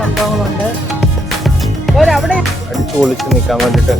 സംഭവങ്ങളുണ്ട്. അവിടെ അടിച്ചു പൊളിച്ച് നിൽക്കാൻ വേണ്ടിയിട്ട്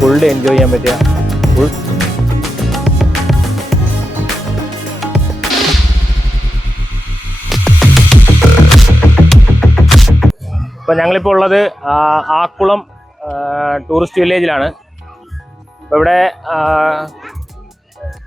ഫുൾ എൻജോയ് ചെയ്യാൻ പറ്റിയ ഫുൾ ഇപ്പം ഞങ്ങളിപ്പോൾ ഉള്ളത് ആക്കുളം ടൂറിസ്റ്റ് വില്ലേജിലാണ് അപ്പോൾ ഇവിടെ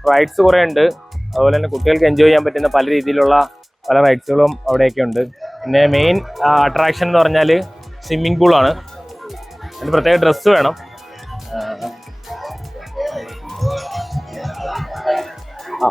റൈഡ്സ് കുറേ ഉണ്ട്. അതുപോലെ തന്നെ കുട്ടികൾക്ക് എൻജോയ് ചെയ്യാൻ പറ്റുന്ന പല രീതിയിലുള്ള പല റൈഡ്സുകളും അവിടെയൊക്കെ ഉണ്ട്. പിന്നെ മെയിൻ അട്രാക്ഷൻ എന്ന് പറഞ്ഞാൽ സ്വിമ്മിംഗ് പൂളാണ് അതിന് പ്രത്യേക ഡ്രസ്സ് വേണം.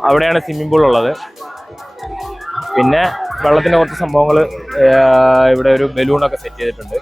അവിടെയാണ് സ്വിമ്മിംഗ് പൂൾ ഉള്ളത്. പിന്നെ വെള്ളത്തിന്റെ കുറച്ച് സംഭവങ്ങൾ ഇവിടെ ഒരു ബലൂണൊക്കെ സെറ്റ് ചെയ്തിട്ടുണ്ട്.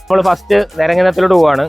നമ്മൾ ഫസ്റ്റ് നിരങ്ങനത്തിലോട്ട് പോവാണ്.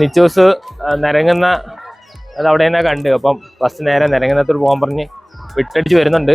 നിച്ചൂസ് നിരങ്ങുന്ന അത് അവിടെ തന്നെ കണ്ട്. അപ്പം ബസ് നേരെ നിരങ്ങുന്നത്തോട് പോകാൻ പറഞ്ഞ് വിട്ടടിച്ച് വരുന്നുണ്ട്.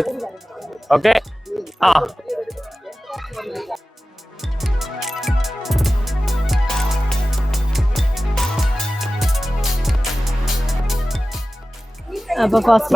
ഓക്കെ ആ. അപ്പൊ ഫസ്റ്റ്.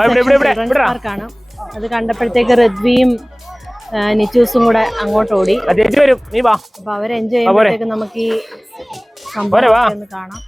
പാർക്കാണ് അത് കണ്ടപ്പോഴത്തേക്ക് റദ്വിയും നിച്ചൂസും കൂടെ അങ്ങോട്ട് ഓടി. അപ്പൊ അവരെ എൻജോയ് ചെയ്യുമ്പോഴത്തേക്ക് നമുക്ക് ഈ സംഭവം കാണാം.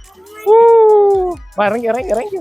ഇറങ്ങി ഇറങ്ങി ഇറങ്ങി.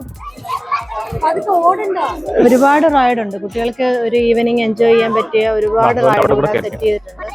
ഒരുപാട് റൈഡ് ഉണ്ട്. കുട്ടികൾക്ക് ഒരു ഈവനിങ് എൻജോയ് ചെയ്യാൻ പറ്റിയ ഒരുപാട് റൈഡുകൾ അവിടെ. സെറ്റ് ചെയ്തിട്ടുണ്ട്.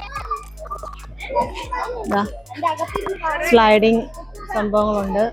സ്ലൈഡിങ് സംഭവങ്ങളുണ്ട്.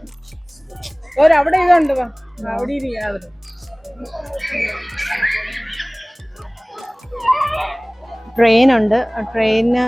ഇതുണ്ട്. അവിടെ ഇരിക്കാതെ ട്രെയിൻ ഉണ്ട്. ട്രെയിന്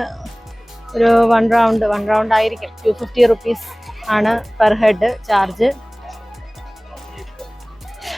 ഒരു വൺ റൗണ്ട് വൺ റൗണ്ട് ആയിരിക്കും. ടു ഫിഫ്റ്റി റുപ്പീസ് ആണ് പെർ ഹെഡ് ചാർജ്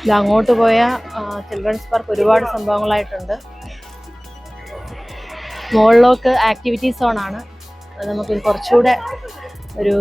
ഇത് അങ്ങോട്ട് പോയ ചിൽഡ്രൻസ് പാർക്ക് ഒരുപാട് സംഭവങ്ങളായിട്ടുണ്ട്. മുകളിലേക്ക് ആക്ടിവിറ്റി സോൺ ആണ്. നമുക്ക് കുറച്ചുകൂടെ ഒരു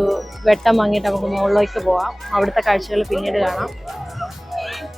വെട്ടം വാങ്ങിയിട്ട് നമുക്ക് മുകളിലേക്ക് പോവാം. അവിടുത്തെ കാഴ്ചകൾ പിന്നീട് കാണാം.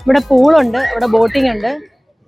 ഇവിടെ പൂളുണ്ട് ഇവിടെ ബോട്ടിംഗ് ഉണ്ട്.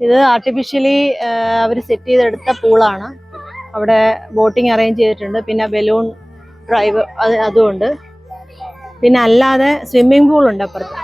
ഇത് ആർട്ടിഫിഷ്യലി അവർ സെറ്റ് ചെയ്തെടുത്ത പൂളാണ്. അവിടെ ബോട്ടിംഗ് അറേഞ്ച് ചെയ്തിട്ടുണ്ട്. പിന്നെ ബലൂൺ ഡ്രൈവ് അത് അതുമുണ്ട് പിന്നെ അല്ലാതെ സ്വിമ്മിംഗ് പൂൾ ഉണ്ട് അപ്പുറത്ത്.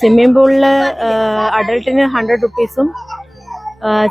സ്വിമ്മിംഗ് പൂളിൽ അഡൾട്ടിന് ഹൺഡ്രഡ് റുപ്പീസും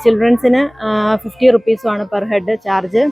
ചിൽഡ്രൻസിന് ഫിഫ്റ്റി റുപ്പീസുമാണ് പെർ ഹെഡ് ചാർജ്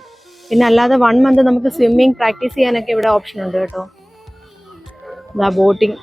പിന്നെ അല്ലാതെ വൺ മന്ത് നമുക്ക് സ്വിമ്മിംഗ് പ്രാക്ടീസ് ചെയ്യാനൊക്കെ ഇവിടെ ഓപ്ഷൻ ഉണ്ട് കേട്ടോ. ഇതാ ബോട്ടിംഗ്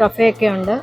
കഫേ ഒക്കെ ഉണ്ട്.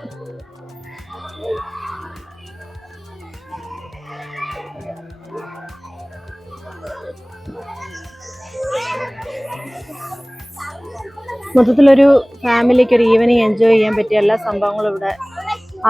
മൊത്തത്തിലൊരു ഫാമിലിക്ക് ഒരു ഈവനിങ് എൻജോയ് ചെയ്യാൻ പറ്റിയ എല്ലാ സംഭവങ്ങളും ഇവിടെ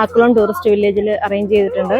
ആക്കുളം ടൂറിസ്റ്റ് വില്ലേജിൽ അറേഞ്ച് ചെയ്തിട്ടുണ്ട്.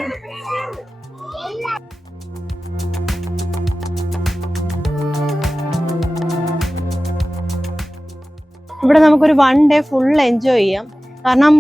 ഇവിടെ നമുക്കൊരു വൺ ഡേ ഫുൾ എൻജോയ് ചെയ്യാം. കാരണം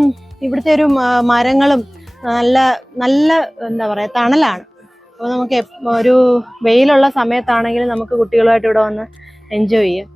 ഇവിടുത്തെ ഒരു മരങ്ങളും നല്ല നല്ല എന്താ പറയുക തണലാണ്. അപ്പോൾ നമുക്ക് ഒരു വെയിലുള്ള സമയത്താണെങ്കിലും നമുക്ക് കുട്ടികളുമായിട്ട് ഇവിടെ വന്ന് എൻജോയ് ചെയ്യാം.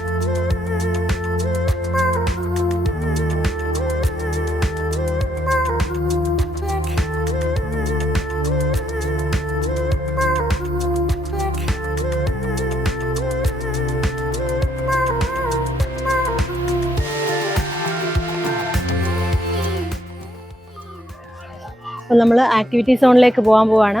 അപ്പം നമ്മൾ ആക്ടിവിറ്റി സോണിലേക്ക് പോകാൻ പോവാണ്.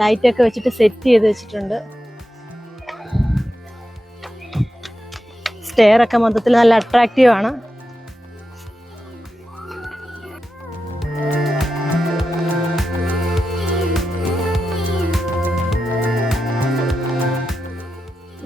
ലൈറ്റൊക്കെ വെച്ചിട്ട് സെറ്റ് ചെയ്ത് വെച്ചിട്ടുണ്ട്. സ്റ്റെയർ ഒക്കെ മൊത്തത്തിൽ നല്ല അട്രാക്റ്റീവ് ആണ്.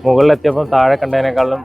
മുകളിലെത്തിയപ്പോൾ താഴെ കണ്ടതിനേക്കാളും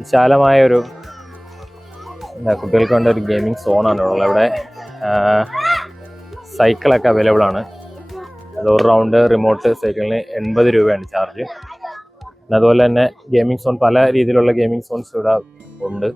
വിശാലമായ ഒരു എന്താ കുട്ടികൾക്ക് വേണ്ട ഒരു ഗെയിമിംഗ് സോണാണ് ഉള്ളത്. ഇവിടെ സൈക്കിളൊക്കെ അവൈലബിൾ ആണ്. അത് ഒരു റൗണ്ട് റിമോട്ട് സൈക്കിളിന് എൺപത് രൂപയാണ് ചാർജ് പിന്നെ അതുപോലെ തന്നെ ഗെയിമിംഗ് സോൺ പല രീതിയിലുള്ള ഗെയിമിംഗ് സോൺസ് ഇവിടെ ഉണ്ട്.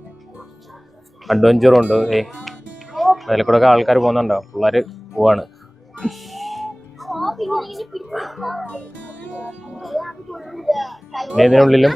അഡ്വഞ്ചറും ഉണ്ട്. ഏ അതിൽ കൂടെ ഒക്കെ ആൾക്കാർ പോകുന്നുണ്ടോ? പിള്ളേർ പോവാണ്. ഇതിനുള്ളിലും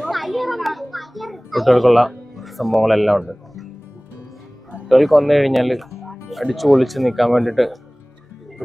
കുട്ടികൾക്കുള്ള സംഭവങ്ങളെല്ലാം ഉണ്ട്. കുട്ടികൾക്ക് വന്നു കഴിഞ്ഞാൽ അടിച്ചു പൊളിച്ച് നിൽക്കാൻ വേണ്ടിയിട്ട്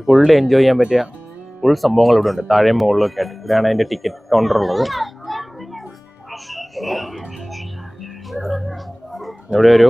ഫുൾ എൻജോയ് ചെയ്യാൻ പറ്റിയ ഫുൾ സംഭവങ്ങൾ ഇവിടെ ഉണ്ട്. താഴെ മുകളിലൊക്കെ ആയിട്ട്. ഇവിടെയാണ് അതിന്റെ ടിക്കറ്റ് കൗണ്ടർ ഉള്ളത്. ഇവിടെ ഒരു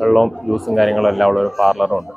വെള്ളവും ജ്യൂസും കാര്യങ്ങളും എല്ലാം ഉള്ള ഒരു പാർലറും ഉണ്ട്.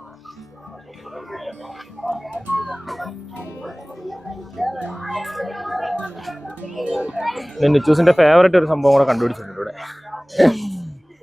നിച്ചൂസിന്റെ ഫേവറേറ്റ് ഒരു സംഭവം കൂടെ കണ്ടുപിടിച്ചിട്ടുണ്ട് ഇവിടെ.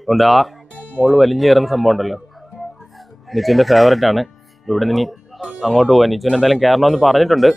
അതുകൊണ്ട് ആ മോൾ വലിഞ്ഞു കയറുന്ന സംഭവം ഉണ്ടല്ലോ. നിച്ചുവിന്റെ ഫേവറേറ്റ് ആണ്. ഇവിടെ നിന്ന് അങ്ങോട്ട് പോകാം നിച്ചുവിന് എന്തായാലും കയറണമെന്ന് പറഞ്ഞിട്ടുണ്ട്.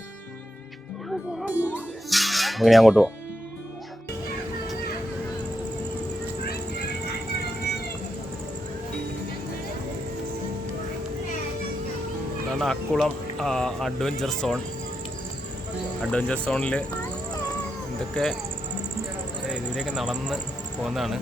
അങ്ങനെ അങ്ങോട്ട് ഇതാണ് അക്കുളം അഡ്വഞ്ചർ സോൺ അഡ്വഞ്ചർ സോണിൽ ഇതൊക്കെ ഇതിലേക്ക് നടന്ന് പോകുന്നതാണ്.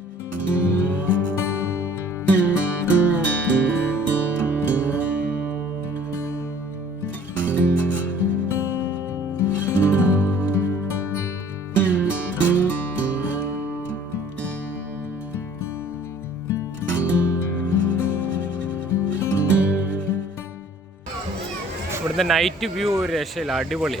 ഇവിടുത്തെ നൈറ്റ് വ്യൂ ഒരു രക്ഷയില്ല അടിപൊളി.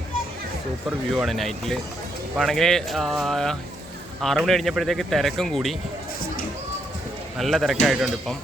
സൂപ്പർ വ്യൂ ആണ് നൈറ്റിൽ അപ്പോൾ ആണെങ്കിൽ ആറ് മണി കഴിഞ്ഞപ്പോഴത്തേക്ക് തിരക്കും കൂടി. നല്ല തിരക്കായിട്ടുണ്ട് ഇപ്പം.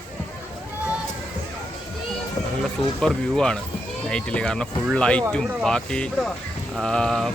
നല്ല സൂപ്പർ വ്യൂ ആണ് നൈറ്റിൽ കാരണം ഫുൾ ലൈറ്റും ബാക്കി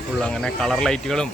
ഫുൾ അങ്ങനെ കളർ ലൈറ്റുകളും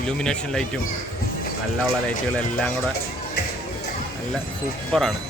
ഇലൂമിനേഷൻ ലൈറ്റും നല്ല ഉള്ള ലൈറ്റുകളെല്ലാം കൂടെ നല്ല സൂപ്പറാണ്.